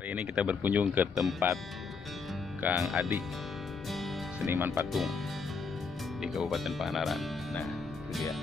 kita berkunjung ke tempat Kang Adi seniman patung di Kabupaten Pangandaran. Nah, itu dia.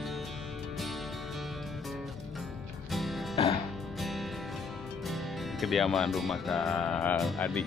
Kediaman rumah Kang Adi.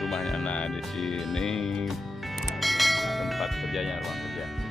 Rumahnya nah di sini tempat kerjanya ruang kerja.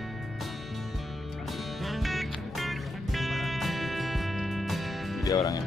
Dia orangnya.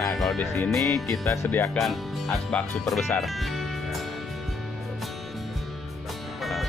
Nah, kalau di sini kita sediakan asbak super besar.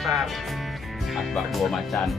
besar Asbak dua macan.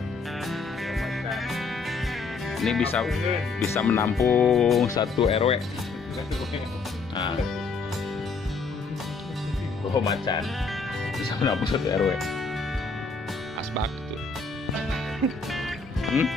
Ini bisa bisa menampung satu RW. Nah. Dua macan. Bisa menampung satu RW. Asbak itu. Hmm?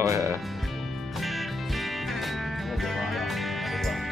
Oh ya.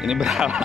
Ini berapa?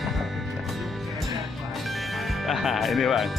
Ah, ini bang.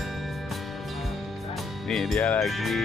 Nih dia lagi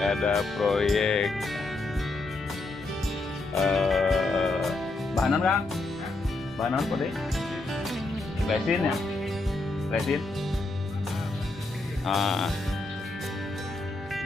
ada proyek eh bahanan kang? Bahanan deh? Resin ya? Resin? Ah,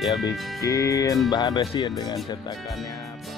ya bikin bahan resin dengan cetakannya apa?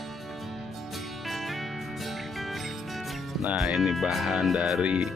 Nah ini bahan dari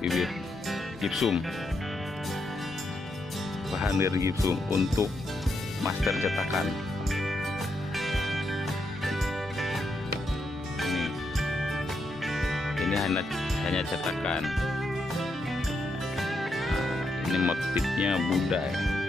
bibit gipsum bahan dari gipsum untuk master cetakan. Ini. Ini hanya hanya cetakan. Nah, ini motifnya Buddha ya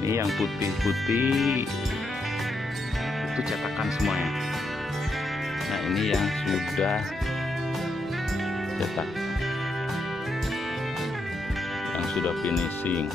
ini yang putih-putih. Itu cetakan semuanya. Nah ini yang sudah cetak. Yang sudah finishing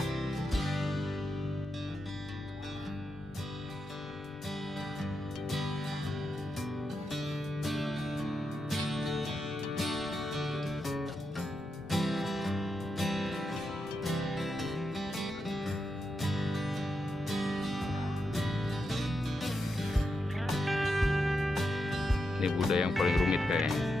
ini Buddha yang paling rumit kayaknya.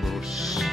Kurus.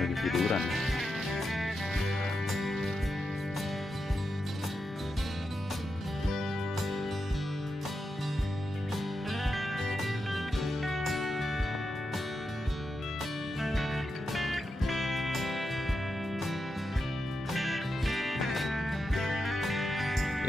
Lagi tiduran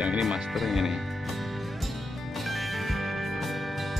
yang ini masternya nih.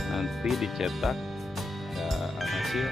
Nanti dicetak ya, hasil